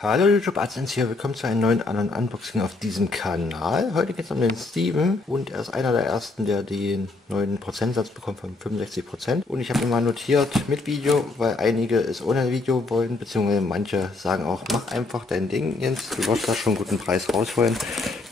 Hallo YouTube, Adsense hier, willkommen zu einem neuen anderen Unboxing auf diesem Kanal. Heute geht es um den Steven und er ist einer der ersten, der den neuen Prozentsatz bekommt von 65%. Und ich habe mal notiert mit Video, weil einige es ohne Video wollen, beziehungsweise manche sagen auch, mach einfach dein Ding Jens, du wirst da schon einen guten Preis rausholen.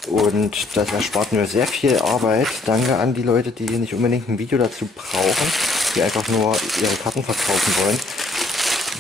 Und das erspart mir sehr viel Arbeit. Danke an die Leute, die nicht unbedingt ein Video dazu brauchen, die einfach nur ihre Karten verkaufen wollen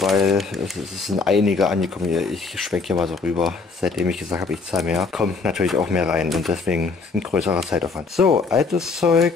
weil es, sind einige angekommen. Ich schwenke hier mal so rüber. Seitdem ich gesagt habe, ich zahle mehr, kommt natürlich auch mehr rein und deswegen ein größerer Zeitaufwand. So, altes Zeug,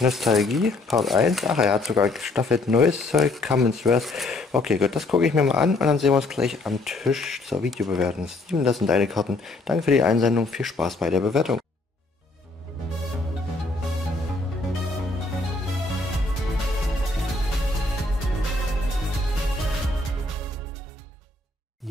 Nostalgie, Part 1. Ach, er hat sogar gestaffelt neues Zeug, Commons Rest. Okay, gut, das gucke ich mir mal an und dann sehen wir uns gleich am Tisch zur Videobewertung. Steven, das sind deine Karten. Danke für die Einsendung, viel Spaß bei der Bewertung.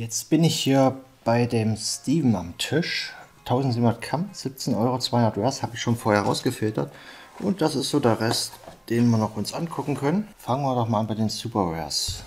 Jetzt bin ich hier bei dem Steven am Tisch. 1700 Kamm, 17 Euro, 200 US, habe ich schon vorher rausgefiltert. Und das ist so der Rest, den wir noch uns angucken können. Fangen wir doch mal an bei den Super Rares.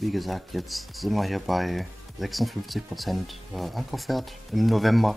Wie gesagt, jetzt sind wir hier bei 56% äh, Ankaufwert im November.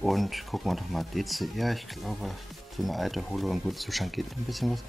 Und gucken wir doch mal DCR. Ich glaube, so eine alte Holo im guten Zustand geht ein bisschen was.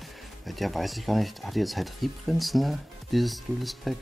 Bei der weiß ich gar nicht. Hat jetzt halt Reprints, ne? Dieses Duelist Pack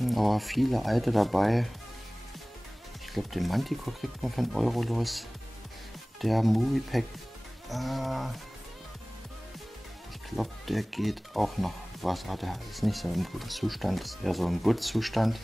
aber viele alte dabei. Ich glaube, den Manticore kriegt man von Euro los. Der Movie Pack, äh, ich glaube, der geht auch noch was. Ah, der ist nicht so im guten Zustand, ist eher so im Good Zustand.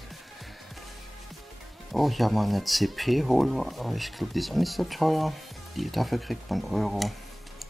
Oh, hier haben wir eine CP-Holo, aber ich glaube, die ist auch nicht so teuer. Die, dafür kriegt man Euro.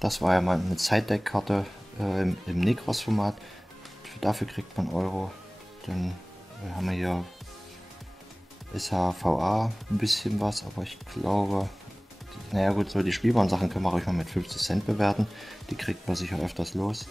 Das war ja mal eine Zeitdeckkarte äh, im, im Necros-Format. Dafür kriegt man Euro. Dann wir haben hier SHVA ein bisschen was, aber ich glaube, naja gut, so die spielbaren Sachen können wir euch mal mit 50 Cent bewerten. Die kriegt man sicher öfters los.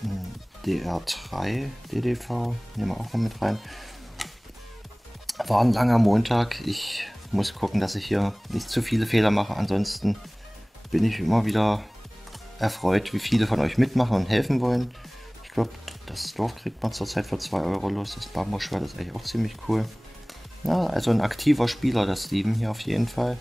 Hm, DR3 DDV nehmen wir auch mal mit rein. War ein langer Montag. Ich muss gucken, dass ich hier nicht zu viele Fehler mache. Ansonsten bin ich immer wieder erfreut, wie viele von euch mitmachen und helfen wollen. Ich glaube, das Dorf kriegt man zurzeit für 2 Euro los. Das Bambusschwert ist eigentlich auch ziemlich cool. Ja, also ein aktiver Spieler, das Steven hier auf jeden Fall.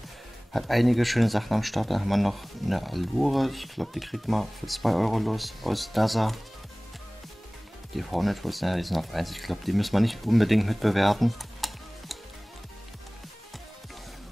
Hat einige schöne Sachen am Start. Da haben wir noch eine Allure. Ich glaube, die kriegt man für 2 Euro los aus Daza. Die Hornet Rose, ja, die sind auf 1. Ich glaube, die müssen wir nicht unbedingt mitbewerten.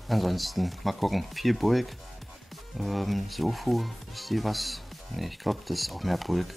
Ansonsten mal gucken. Viel Bulk. Ähm, Sofu, ist die was? Ne, ich glaube, das ist auch mehr Bulk.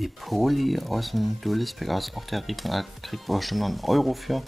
Die Poli aus dem Duelist Pegasus, auch der Riegner kriegt schon noch einen Euro für.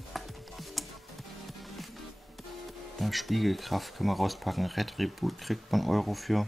Spiegelkraft können wir rauspacken, Red Reboot kriegt man Euro für.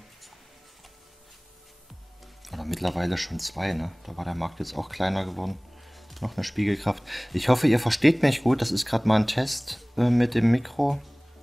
Oder mittlerweile schon zwei, ne? Da war der Markt jetzt auch kleiner geworden. Noch eine Spiegelkraft. Ich hoffe, ihr versteht mich gut. Das ist gerade mal ein Test äh, mit dem Mikro.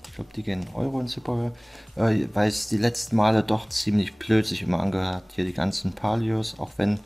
Ich glaube, die gehen Euro in Superhöhe. Äh, weil es die letzten Male doch ziemlich blöd sich immer angehört. Hier die ganzen Palios, auch wenn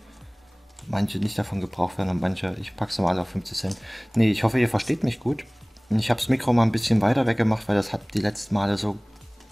manche nicht davon gebraucht werden und manche, ich packe es mal alle auf 50 Cent. Nee, ich hoffe, ihr versteht mich gut. Ich habe das Mikro mal ein bisschen weiter weggemacht, weil das hat die letzten Male so,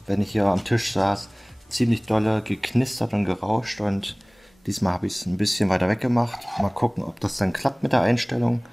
wenn ich hier am Tisch saß, ziemlich dolle geknistert und gerauscht und diesmal habe ich es ein bisschen weiter weggemacht. Mal gucken, ob das dann klappt mit der Einstellung.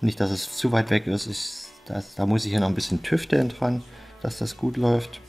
Nicht, dass es zu weit weg ist. Ich, das, da muss ich hier noch ein bisschen tüfteln dran, dass das gut läuft.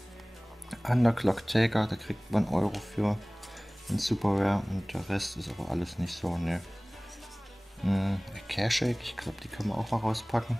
Underclock Taker, da kriegt man Euro für ein Superware und der Rest ist aber alles nicht so, ne. Hm, Cashake, ich glaube, die können wir auch mal rauspacken.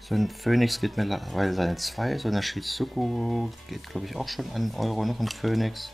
So ein Phoenix geht mittlerweile seine 2, so eine Shizuku geht glaube ich auch schon an Euro, noch ein Phoenix.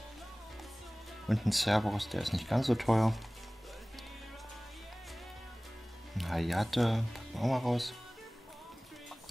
Und ein Cerberus, der ist nicht ganz so teuer. Ein Hayate, packen wir auch mal raus.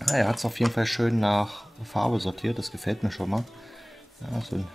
Ah, er hat es auf jeden Fall schön nach Farbe sortiert, das gefällt mir schon mal. Ja, so ein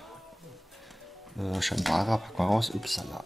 äh, Shambara, pack mal raus. Upsala.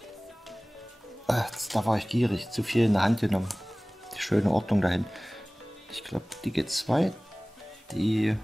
Äh, da war ich gierig. Zu viel in der Hand genommen. Die schöne Ordnung dahin. Ich glaube, die geht 2. Die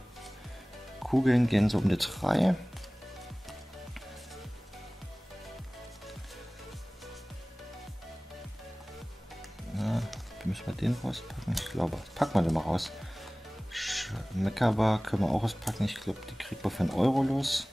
Kugeln gehen so um die 3. wie müssen wir den rauspacken? Ich glaube, packen wir den mal raus. Mekaba können wir auch auspacken. Ich glaube, die kriegt man für einen Euro los.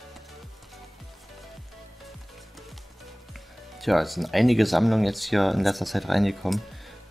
Tja, es sind einige Sammlungen jetzt hier in letzter Zeit reingekommen.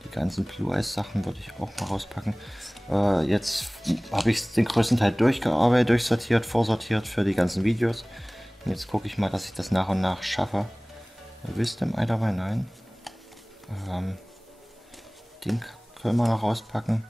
Die ganzen Blue Eyes Sachen würde ich auch mal rauspacken. Äh, jetzt habe ich den größten Teil durchgearbeitet, durchsortiert, vorsortiert für die ganzen Videos. Und jetzt gucke ich mal, dass ich das nach und nach schaffe. Wisdom Ei dabei? Nein. Ähm, den können wir noch rauspacken.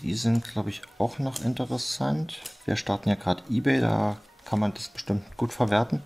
Die sind, glaube ich, auch noch interessant. Wir starten ja gerade eBay, da kann man das bestimmt gut verwerten.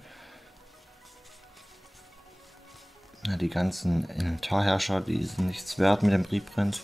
Ja, die ganzen Inventarherrscher, die sind nichts wert mit dem Reprint.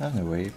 Anyway.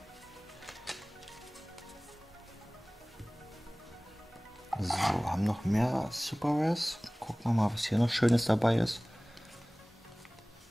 So, haben noch mehr Super Rares. Gucken wir mal, was hier noch Schönes dabei ist.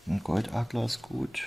Ein Goldadler ist gut.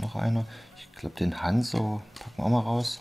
Noch einer. Ich glaube, den Hanso packen wir auch mal raus.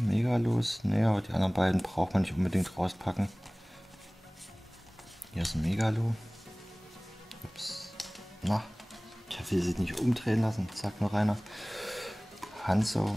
Megalos. Ne, aber die anderen beiden braucht man nicht unbedingt rauspacken. Hier ist ein Megalo. Ups. Na, der will sich nicht umdrehen lassen, sagt noch einer. Hanso.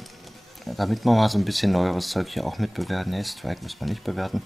Ja, damit man mal so ein bisschen neueres Zeug hier auch mitbewerten. Ne, Strike muss man nicht bewerten.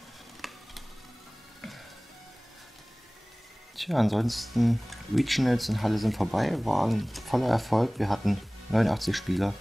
Tja, ansonsten Regionals in Halle sind vorbei, war ein voller Erfolg. Wir hatten 89 Spieler.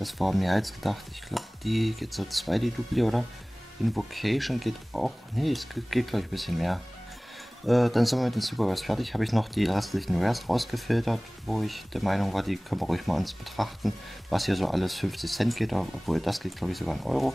Das war mehr als gedacht. Ich glaube, die geht so 2 die Dupli, oder? Invocation geht auch. Nee, es geht, geht glaube ich ein bisschen mehr. Äh, dann sind wir mit den Super Rares fertig. Habe ich noch die restlichen Rares rausgefiltert, wo ich der Meinung war, die können wir ruhig mal uns betrachten, was hier so alles 50 Cent geht, obwohl das geht glaube ich sogar ein Euro.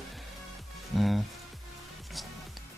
Äh,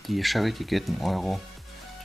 die Charity geht ein Euro.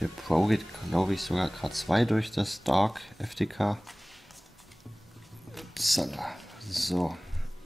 Der Pro geht, glaube ich, sogar gerade 2 durch das Dark FTK. So.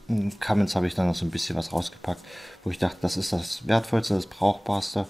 In Comments habe ich dann noch so ein bisschen was rausgepackt, wo ich dachte, das ist das Wertvollste, das Brauchbarste.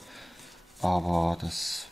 Aber das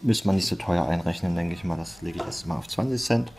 müsste man nicht so teuer einrechnen, denke ich mal. Das lege ich erst mal auf 20 Cent.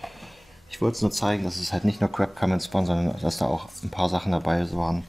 Ich wollte es nur zeigen, dass es halt nicht nur Crap Comments waren, sondern dass da auch ein paar Sachen dabei waren,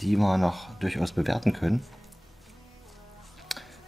die man noch durchaus bewerten können.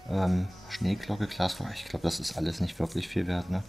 Ähm, Schneeglocke, Glasfach, ich glaube, das ist alles nicht wirklich viel wert. Ne?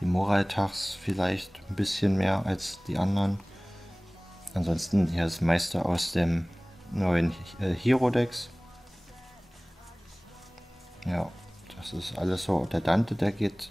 Die Moraltags vielleicht ein bisschen mehr als die anderen. Ansonsten hier das meiste aus dem neuen äh, Hero Decks. Ja, das ist alles so. Der Dante, der geht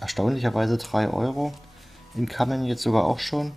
erstaunlicherweise 3 Euro. In Kamen jetzt sogar auch schon.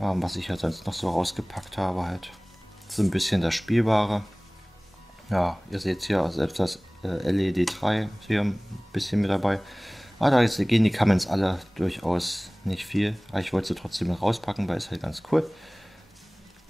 Ja, was ich ja sonst noch so rausgepackt habe, halt. So ein bisschen das Spielbare. Ja, ihr seht hier selbst das äh, LED 3 hier ein bisschen mit dabei. Ah, da gehen die Comments alle durchaus nicht viel. Aber ich wollte sie trotzdem rauspacken, weil es halt ganz cool.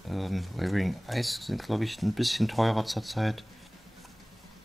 Ähm, Wavering Ice sind glaube ich ein bisschen teurer zurzeit.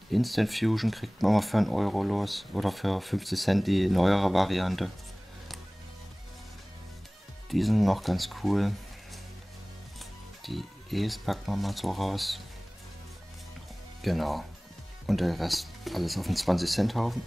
Instant Fusion kriegt man mal für einen Euro los oder für 50 Cent die neuere Variante. Die sind noch ganz cool. Die E's packt man mal so raus. Genau. Und der Rest alles auf den 20 Cent Haufen.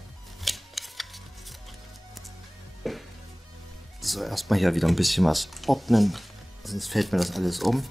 So, erstmal hier wieder ein bisschen was ordnen, sonst fällt mir das alles um.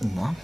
Na.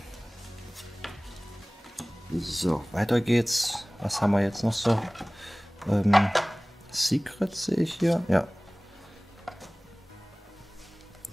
So, weiter geht's. Was haben wir jetzt noch so? Ähm, Secrets sehe ich hier. Ja,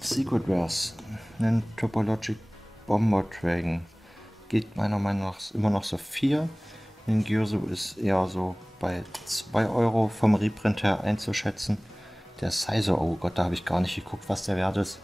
Secret Rares, einen Topologic Bomber Dragon. Geht meiner Meinung nach immer noch so 4. Den Gyozo ist eher so bei 2 Euro vom Reprint her einzuschätzen. Der Sizer, oh Gott, da habe ich gar nicht geguckt, was der Wert ist.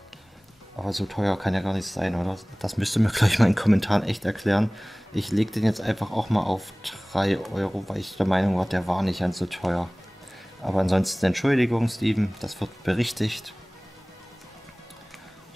Aber so teuer kann ja gar nicht sein, oder? Das müsste mir gleich mal in Kommentaren echt erklären. Ich lege den jetzt einfach auch mal auf 3 Euro, weil ich der Meinung war, der war nicht ganz so teuer. Aber ansonsten Entschuldigung, Steven, das wird berichtigt.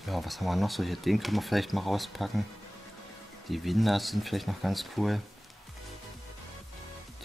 Ja, was haben wir noch so hier? Den können wir vielleicht mal rauspacken. Die Winders sind vielleicht noch ganz cool.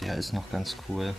Der ist noch ganz cool.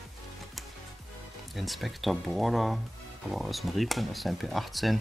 Inspector Border, aber aus dem Reprint, aus der MP18.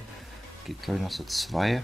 Geht glaube ich noch so zwei.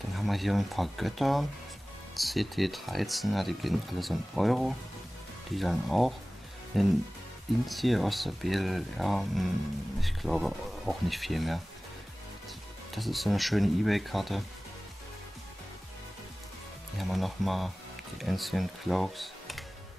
Dann haben wir hier ein paar Götter. CT13, ja, die gehen alle so ein Euro. Die dann auch. Den Inzi aus der BLR, hm, ich glaube auch nicht viel mehr. Das ist so eine schöne Ebay-Karte. Hier haben wir nochmal die Ancient Cloaks.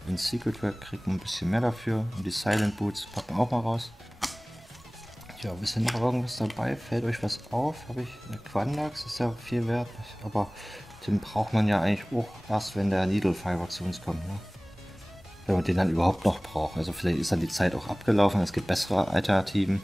In Secret Web kriegt man ein bisschen mehr dafür. Und die Silent Boots packen auch mal raus. Ja, ist hier noch irgendwas dabei? Fällt euch was auf? Habe ich eine Quandax, ist ja viel wert. Aber Den braucht man ja eigentlich auch erst, wenn der Needle Fiber zu uns kommt. Ne? Wenn man den dann überhaupt noch braucht. Also vielleicht ist dann die Zeit auch abgelaufen. Es gibt bessere Alternativen.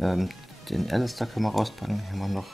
Ähm, den Alistair können wir rauspacken. Hier haben wir noch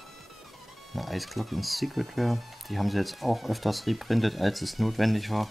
eine Clock in Secret Rare. Die haben sie jetzt auch öfters reprintet, als es notwendig war.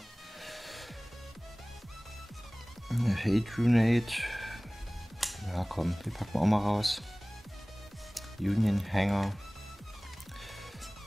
Eine Hate Grenade. Ja komm, die packen wir auch mal raus. Union Hanger.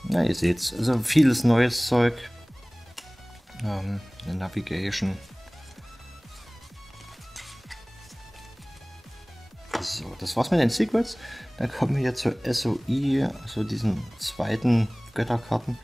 Na, ihr seht's. Also vieles neues Zeug. Ähm, eine Navigation. So, das war's mit den Secrets. Dann kommen wir jetzt zur SOI, so diesen zweiten Götterkarten.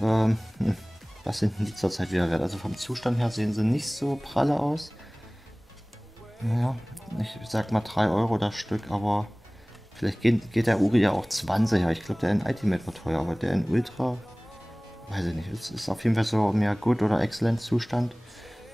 Ähm, hm, was sind denn die zurzeit wieder wert? Also vom Zustand her sehen sie nicht so pralle aus. Naja, ich sag mal 3 Euro das Stück, aber vielleicht geht, geht der Uri ja auch 20. Ja, ich glaube, der in Ultimate war teuer, aber der in Ultra, weiß ich nicht. Es ist auf jeden Fall so mehr Good oder Excellent Zustand.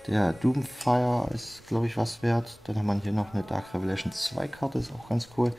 Der Doomfire ist, glaube ich, was wert. Dann haben wir hier noch eine Dark Revelation 2 Karte, ist auch ganz cool.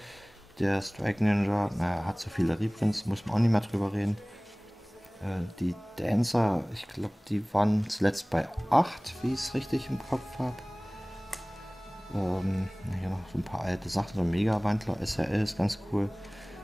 Der Strike Ninja, naja, hat so viele Reprints, muss man auch nicht mehr drüber reden. Äh, die Dancer, ich glaube, die waren zuletzt bei 8, wie ich es richtig im Kopf habe. Ähm, hier noch so ein paar alte Sachen, so Mega-Wandler, SRL ist ganz cool.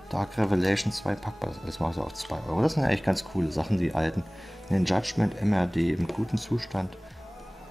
Dark Revelation 2 packbar, das alles mal so auf 2 Euro. Das sind ja echt ganz coole Sachen, die alten. Den Judgment MRD im guten Zustand,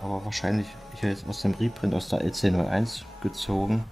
aber wahrscheinlich hier jetzt aus dem Reprint aus der LC01 gezogen.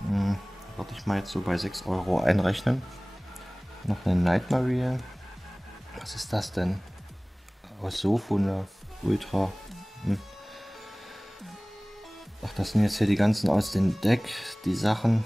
Hm, würde ich mal jetzt so bei 6 Euro einrechnen. Noch eine Nightmare. Was ist das denn? Aus Sofune Ultra. Hm. Ach, das sind jetzt hier die ganzen aus dem Deck, die Sachen.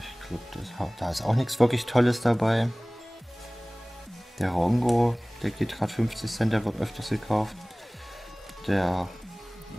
Ich glaube, da ist auch nichts wirklich Tolles dabei. Der Rongo, der geht gerade 50 Cent, der wird öfters gekauft. Der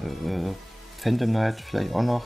äh, Phantom Knight vielleicht auch noch.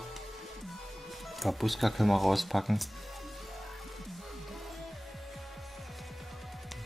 Babuska können wir rauspacken.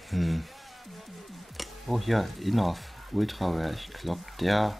Hm. Oh, hier, Innoff, Ultraware. Ich glaube, der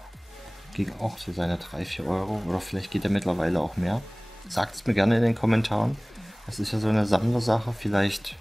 ging auch zu seine 3-4 Euro. Oder vielleicht geht er mittlerweile auch mehr. Sagt es mir gerne in den Kommentaren. Das ist ja so eine Sammlersache. Vielleicht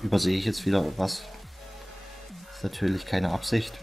übersehe ich jetzt wieder was. Ist natürlich keine Absicht.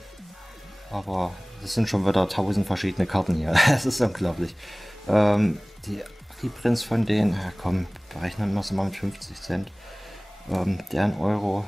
Aber das sind schon wieder tausend verschiedene Karten hier. Das ist unglaublich. Ähm, die Reprints von denen, ja komm, berechnen wir es mal mit 50 Cent. Ähm, der ein Euro.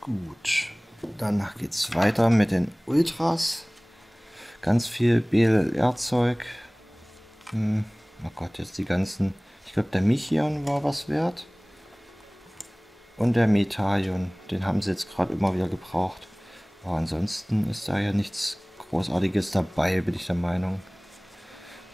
Gut. Danach geht es weiter mit den Ultras. Ganz viel BLR-Zeug. Hm, oh Gott, jetzt die ganzen. Ich glaube, der Michion war was wert. Und der Metalion, den haben sie jetzt gerade immer wieder gebraucht. Aber ansonsten ist da ja nichts Großartiges dabei, bin ich der Meinung.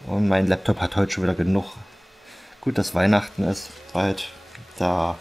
Und mein Laptop hat heute schon wieder genug. Gut, dass Weihnachten ist bald. Da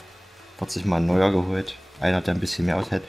wird sich mal ein neuer geholt. Einer, der ein bisschen mehr aushält.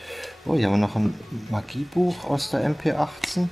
Oh, hier haben wir noch ein Magiebuch aus der MP18.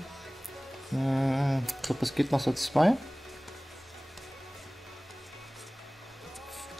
Hm, ich glaube, es geht noch so zwei.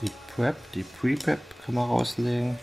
Die Prep, die Pre-Prep können wir rauslegen.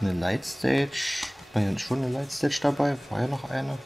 Eine Light Stage. War ja schon eine Light Stage dabei? War ja noch eine?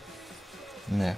Ne.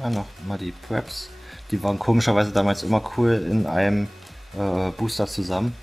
Ja, noch mal die Preps. Die waren komischerweise damals immer cool in einem äh, Booster zusammen.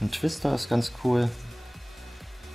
Ein Twister ist ganz cool.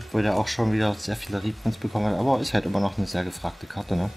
Obwohl der auch schon wieder sehr viele Reprints bekommen hat, aber ist halt immer noch eine sehr gefragte Karte, ne?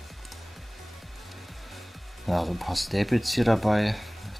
Ja, so ein paar Staples hier dabei.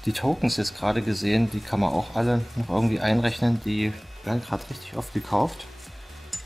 Die Tokens jetzt gerade gesehen, die kann man auch alle noch irgendwie einrechnen. Die werden gerade richtig oft gekauft.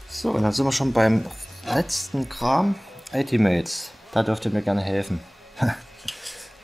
So, und dann sind wir schon beim letzten Kram. Ultimates. Da dürft ihr mir gerne helfen.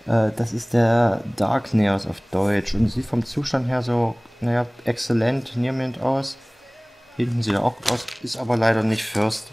Äh, das ist der Dark Neos auf Deutsch und sieht vom Zustand her so, naja, exzellent, niemand aus. Hinten sieht er auch aus, ist aber leider nicht First.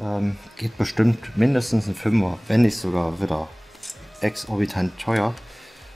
Ähm, geht bestimmt mindestens ein Fünfer, wenn nicht sogar wieder exorbitant teuer.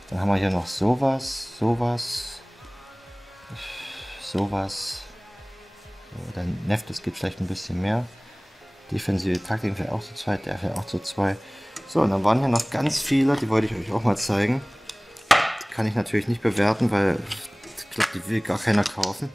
Dann haben wir hier noch sowas, sowas, sowas. So, dann Neft, es geht vielleicht ein bisschen mehr. Defensive Taktik vielleicht auch zu zweit, der vielleicht auch zu zwei. So, und dann waren hier noch ganz viele, die wollte ich euch auch mal zeigen. Die kann ich natürlich nicht bewerten, weil ich glaube, die will gar keiner kaufen.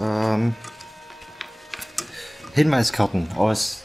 Ähm, Hinweiskarten aus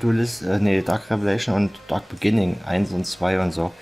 Duelist, äh, nee, Dark Revelation und Dark Beginning 1 und 2 und so.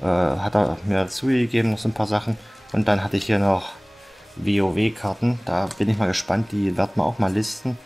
Äh, hat er mir dazu gegeben, noch so ein paar Sachen. Und dann hatte ich hier noch WoW-Karten. Da bin ich mal gespannt, die werden wir auch mal listen.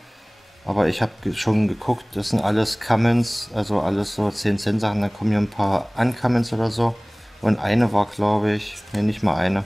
Aber ich habe schon geguckt, das sind alles Commons, also alles so 10 Cent Sachen. Dann kommen hier ein paar Uncommons oder so. Und eine war, glaube ich, ne, nicht mal eine.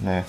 Ne.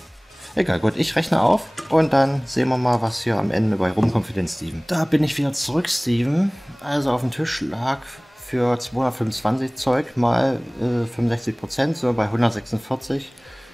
Egal, gut, ich rechne auf und dann sehen wir mal, was hier am Ende bei rumkommt für den Steven. Da bin ich wieder zurück, Steven. Also auf dem Tisch lag für 225 Zeug mal äh, 65%, so bei 146.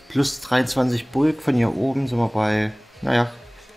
Plus 23 Bulk von hier oben sind wir bei, naja,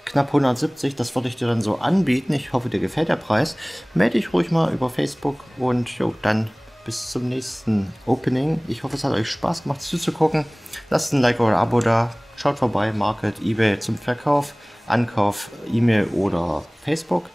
knapp 170. Das würde ich dir dann so anbieten. Ich hoffe, dir gefällt der Preis. Melde dich ruhig mal über Facebook und jo, dann bis zum nächsten Opening. Ich hoffe, es hat euch Spaß gemacht zuzugucken. Lasst ein Like oder ein Abo da. Schaut vorbei, Market, eBay zum Verkauf, Ankauf, E-Mail oder Facebook.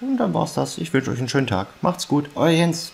Und dann war's das. Ich wünsche euch einen schönen Tag. Macht's gut. Euer Jens.